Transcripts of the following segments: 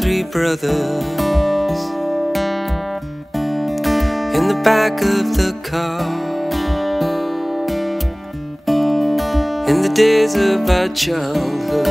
three brothers in the back of the car. In the days of our childhood,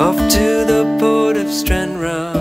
off to the port of Stranraer,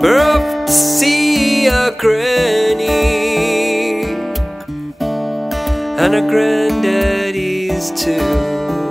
we're off to see our granny and our granddaddies too.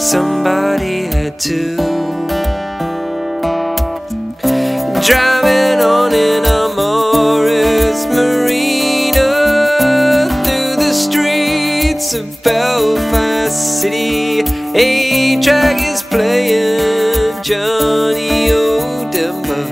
Somebody had to. Driving on in a Morris Marina through the streets of Belfast City. A track is playing John Denver.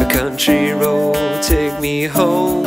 A country road, take me home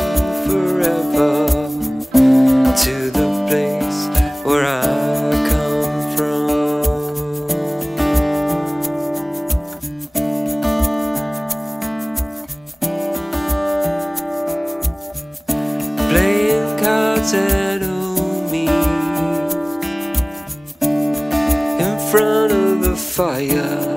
fire.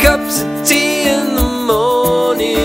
Cups of tea in the morning.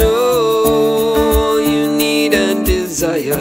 Oh, you need and desire.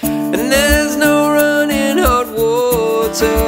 And there's no running hot water.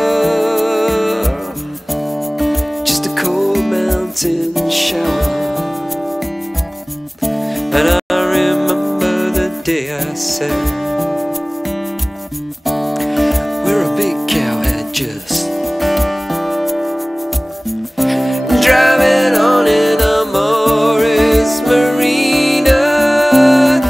Just a cold mountain shower. And I remember the day I said, cowhead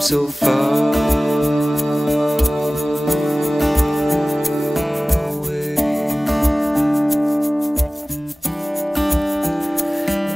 seem so far away.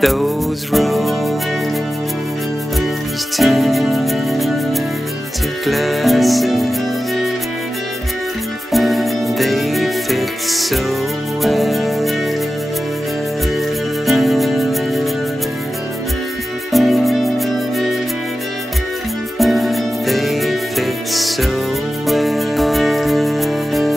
Those rose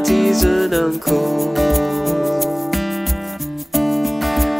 aunties and uncles,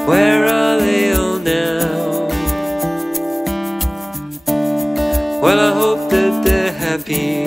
where are they all now? Well, I hope that they're happy.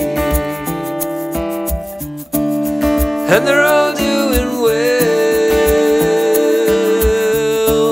And they're all doing well.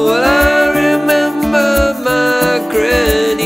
Well, I remember my granny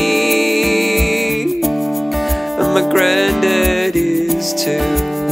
and my granddad is too.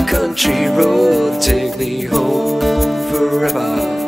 A country road, take me home forever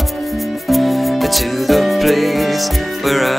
to the place where I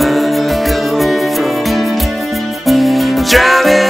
come from. Driving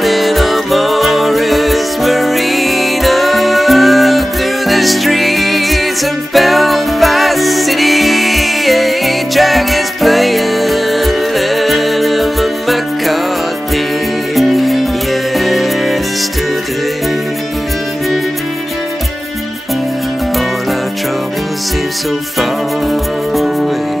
so far away.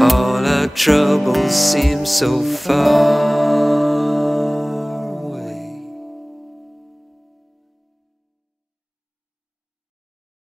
All our troubles seem so far